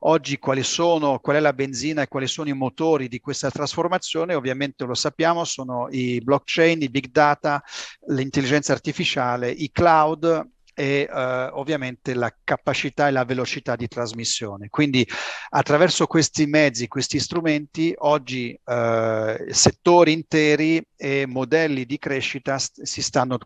oggi quali sono, qual è la benzina e quali sono i motori di questa trasformazione, ovviamente lo sappiamo, sono i blockchain, i big data, l'intelligenza artificiale, i cloud e eh, ovviamente la capacità e la velocità di trasmissione. Quindi attraverso questi mezzi, questi strumenti, oggi eh, settori interi e modelli di crescita st- si stanno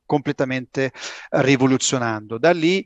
completamente rivoluzionando. Da lì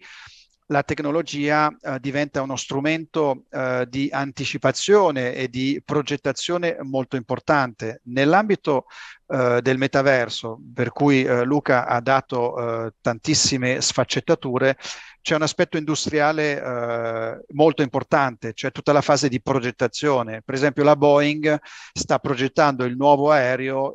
la tecnologia eh, diventa uno strumento eh, di anticipazione e di progettazione molto importante. Nell'ambito eh, del metaverso, per cui eh, Luca ha dato eh, tantissime sfaccettature, c'è un aspetto industriale eh, molto importante, cioè tutta la fase di progettazione. Per esempio la Boeing sta progettando il nuovo aereo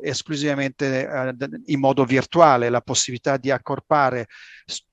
esclusivamente eh, in modo virtuale, la possibilità di accorpare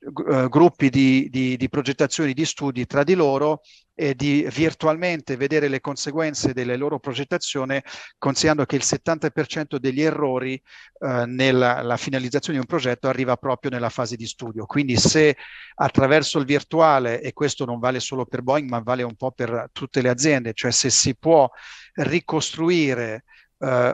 uh, gruppi di, di, di progettazioni, di studi tra di loro e di virtualmente vedere le conseguenze delle loro progettazioni, considerando che il 70% degli errori eh, nella finalizzazione di un progetto arriva proprio nella fase di studio. Quindi se attraverso il virtuale, e questo non vale solo per Boeing, ma vale un po' per tutte le aziende, cioè se si può ricostruire eh,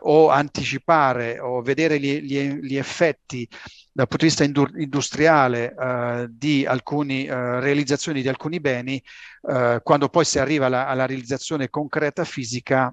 o anticipare o vedere gli, gli, gli effetti dal punto di vista industriale eh, di alcune eh, realizzazioni di alcuni beni, eh, quando poi si arriva alla, alla realizzazione concreta fisica,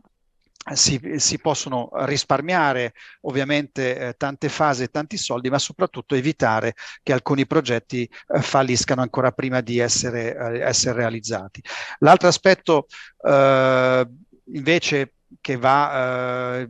si, si, possono risparmiare ovviamente eh, tante fasi e tanti soldi, ma soprattutto evitare che alcuni progetti eh, falliscano ancora prima di essere, eh, essere realizzati. L'altro aspetto eh, invece che va eh,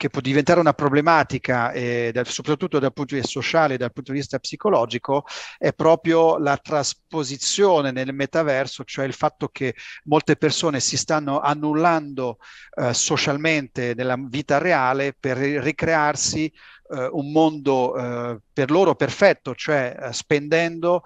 che può diventare una problematica, eh, dal, soprattutto dal punto di vista sociale e dal punto di vista psicologico, è proprio la trasposizione nel metaverso, cioè il fatto che molte persone si stanno annullando eh, socialmente nella vita reale per ricrearsi eh, un mondo eh, per loro perfetto, cioè eh, spendendo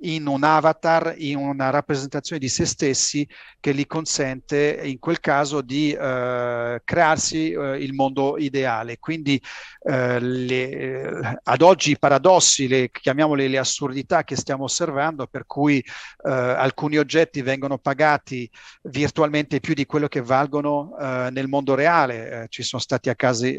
in un avatar, in una rappresentazione di se stessi che gli consente in quel caso di eh, crearsi eh, il mondo ideale. Quindi eh, le, eh, ad oggi i paradossi, le, chiamiamole le assurdità che stiamo osservando, per cui eh, alcuni oggetti vengono pagati virtualmente più di quello che valgono eh, nel mondo reale, ci sono stati a casi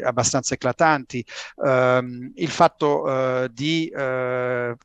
abbastanza eclatanti, ehm, il fatto di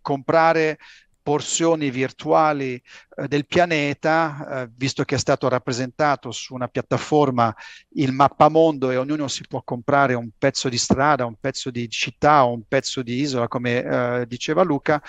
comprare porzioni virtuali eh, del pianeta, eh, visto che è stato rappresentato su una piattaforma il mappamondo e ognuno si può comprare un pezzo di strada, un pezzo di città o un pezzo di isola, come eh, diceva Luca,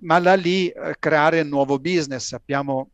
ma da lì eh, creare nuovo business. Abbiamo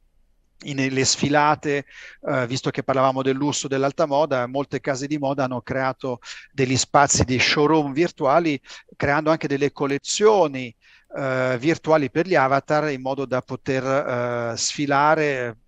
nelle sfilate, eh, visto che parlavamo del lusso dell'alta moda, molte case di moda hanno creato degli spazi di showroom virtuali, creando anche delle collezioni eh, virtuali per gli avatar in modo da poter eh, sfilare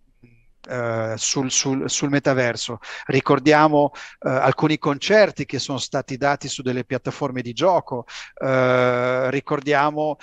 Uh, sul, sul, sul, metaverso. Ricordiamo uh, alcuni concerti che sono stati dati su delle piattaforme di gioco, uh, ricordiamo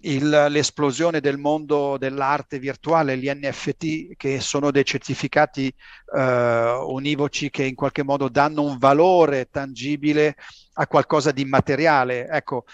il, l'esplosione del mondo dell'arte virtuale, gli NFT, che sono dei certificati univoci che in qualche modo danno un valore tangibile a qualcosa di immateriale. Ecco,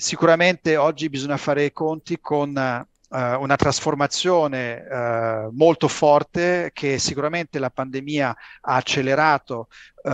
Sicuramente oggi bisogna fare i conti con uh, una trasformazione uh, molto forte che sicuramente la pandemia ha accelerato uh,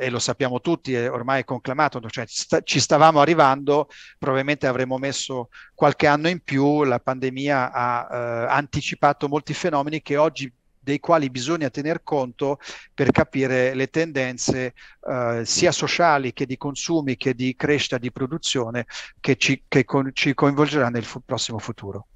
e lo sappiamo tutti, è ormai conclamato, cioè ci stavamo arrivando, probabilmente avremmo messo qualche anno in più, la pandemia ha anticipato molti fenomeni che oggi dei quali bisogna tener conto per capire le tendenze eh, sia sociali che di consumi che di crescita di produzione che ci, che con, ci coinvolgerà nel fu- prossimo futuro.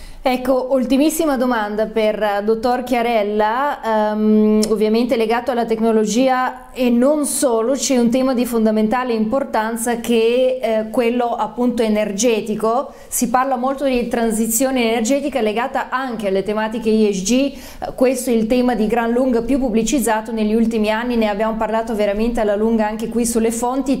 Ecco, ultimissima domanda per uh, dottor Chiarella, um, ovviamente legato alla tecnologia e non solo, c'è un tema di fondamentale importanza che è eh, quello appunto energetico. Si parla molto di transizione energetica legata anche alle tematiche ESG, questo è il tema di gran lunga più pubblicizzato negli ultimi anni, ne abbiamo parlato veramente alla lunga anche qui sulle fonti.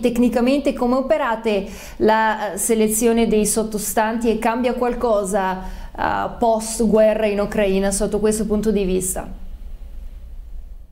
Tecnicamente come operate la uh, selezione dei sottostanti e cambia qualcosa? Uh, post guerra in Ucraina sotto questo punto di vista?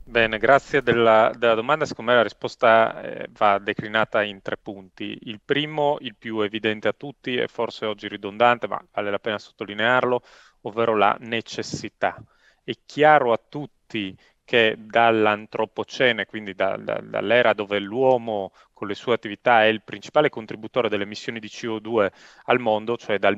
Bene, grazie della, della domanda. Secondo me la risposta eh, va declinata in tre punti. Il primo, il più evidente a tutti, e forse oggi ridondante, ma vale la pena sottolinearlo, ovvero la necessità. È chiaro a tutti che dall'antropocene, quindi da, da, dall'era dove l'uomo con le sue attività è il principale contributore delle emissioni di CO2 al mondo, cioè dal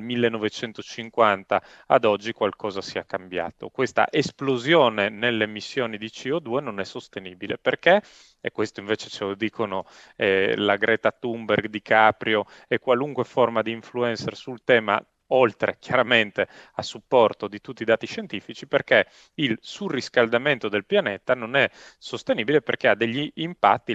1950 ad oggi qualcosa sia cambiato. Questa esplosione nelle emissioni di CO2 non è sostenibile perché, e questo invece ce lo dicono eh, la Greta Thunberg, DiCaprio e qualunque forma di influencer sul tema oltre chiaramente a supporto di tutti i dati scientifici, perché il surriscaldamento del pianeta non è sostenibile perché ha degli impatti,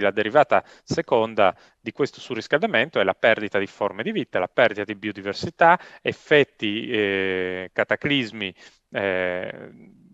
la derivata seconda di questo surriscaldamento è la perdita di forme di vita, la perdita di biodiversità, effetti, eh, cataclismi. Eh,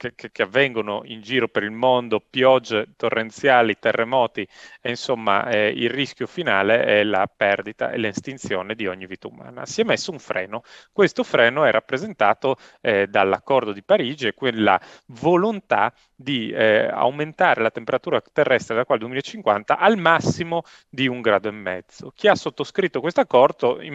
che, che, che, avvengono in giro per il mondo, piogge torrenziali, terremoti, e insomma eh, il rischio finale è la perdita e l'estinzione di ogni vita umana. Si è messo un freno. Questo freno è rappresentato eh, dall'accordo di Parigi e quella volontà di eh, aumentare la temperatura terrestre da qua al 2050 al massimo di un grado e mezzo. Chi ha sottoscritto questo accordo in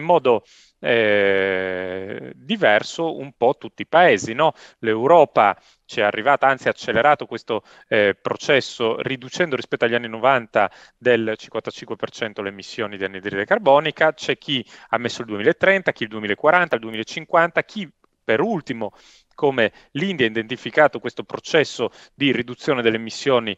modo eh, diverso un po' tutti i paesi. No? L'Europa ci è arrivata, anzi ha accelerato questo eh, processo riducendo rispetto agli anni 90 del 55% le emissioni di anidride carbonica, c'è chi ha messo il 2030, chi il 2040, il 2050, chi per ultimo come l'India ha identificato questo processo di riduzione delle emissioni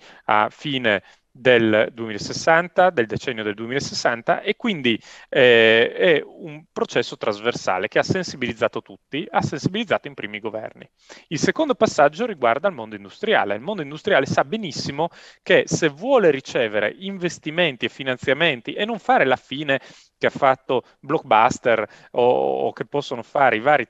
a fine del 2060, del decennio del 2060 e quindi eh, è un processo trasversale che ha sensibilizzato tutti, ha sensibilizzato in primi governi. Il secondo passaggio riguarda il mondo industriale. Il mondo industriale sa benissimo che se vuole ricevere investimenti e finanziamenti e non fare la fine che ha fatto Blockbuster o, o che possono fare i vari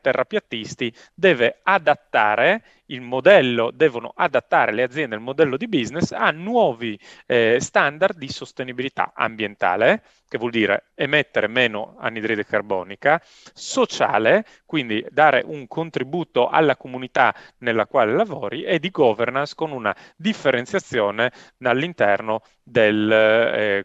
terrapiattisti, deve adattare il modello, devono adattare le aziende il modello di business a nuovi eh, standard di sostenibilità ambientale, che vuol dire emettere meno anidride carbonica, sociale, quindi dare un contributo alla comunità nella quale lavori e di governance con una differenziazione all'interno del eh,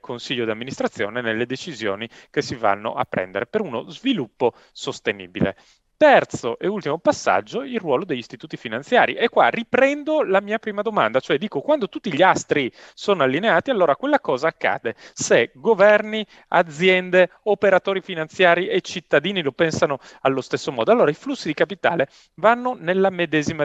consiglio di amministrazione nelle decisioni che si vanno a prendere per uno sviluppo sostenibile. Terzo e ultimo passaggio, il ruolo degli istituti finanziari. E qua riprendo la mia prima domanda, cioè dico, quando tutti gli astri sono allineati, allora quella cosa accade se governi, aziende, operatori finanziari e cittadini lo pensano allo stesso modo. Allora i flussi di capitale vanno nella medesima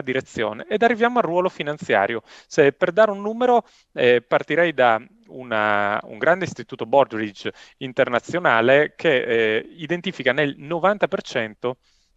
direzione ed arriviamo al ruolo finanziario. Se per dare un numero eh, partirei da una, un grande istituto Bordridge internazionale che eh, identifica nel 90%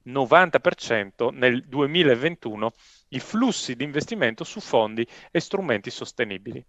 90% nel 2021 i flussi di investimento su fondi e strumenti sostenibili.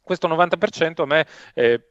Questo 90% a me eh,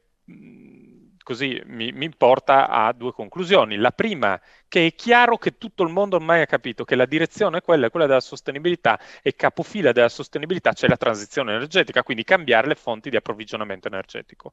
così mi, mi, porta a due conclusioni. La prima, che è chiaro che tutto il mondo ormai ha capito che la direzione è quella, è quella della sostenibilità e capofila della sostenibilità c'è la transizione energetica, quindi cambiare le fonti di approvvigionamento energetico.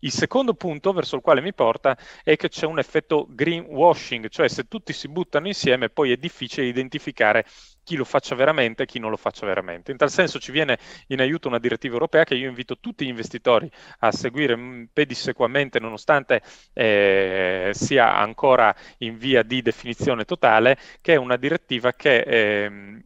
Il secondo punto verso il quale mi porta è che c'è un effetto greenwashing, cioè se tutti si buttano insieme poi è difficile identificare chi lo faccia veramente e chi non lo faccia veramente. In tal senso ci viene in aiuto una direttiva europea che io invito tutti gli investitori a seguire mm, pedissequamente nonostante eh, sia ancora in via di definizione totale, che è una direttiva che eh,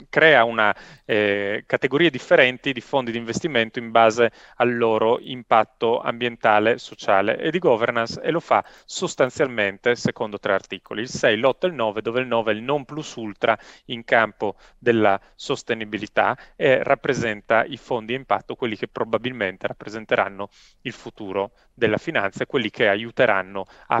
crea una eh, categorie differenti di fondi di investimento in base al loro impatto ambientale, sociale e di governance e lo fa sostanzialmente secondo tre articoli, il 6, l'8 e il 9, dove il 9 è il non plus ultra in campo della sostenibilità e rappresenta i fondi a impatto, quelli che probabilmente rappresenteranno il futuro della finanza e quelli che aiuteranno a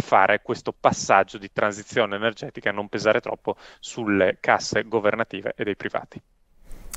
fare questo passaggio di transizione energetica e non pesare troppo sulle casse governative e dei privati.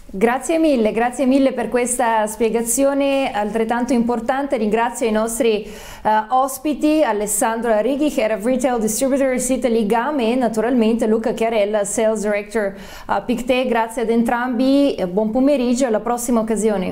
Grazie mille, grazie mille per questa spiegazione altrettanto importante. Ringrazio i nostri uh, ospiti, Alessandro Righi, Head of Retail Distributors Italy GAM e naturalmente Luca Chiarella, Sales Director uh, Pictet. Grazie ad entrambi, buon pomeriggio e alla prossima occasione.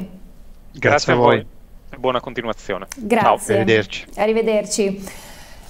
Grazie, grazie a voi e buona continuazione. Grazie. Ciao, arrivederci. Arrivederci.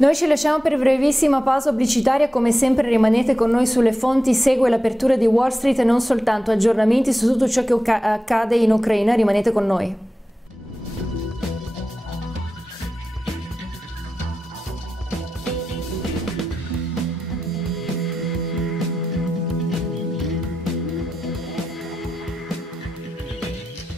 Noi ci lasciamo per brevissima pausa pubblicitaria, come sempre rimanete con noi sulle fonti, segue l'apertura di Wall Street e non soltanto. Aggiornamenti su tutto ciò che accade in Ucraina, rimanete con noi.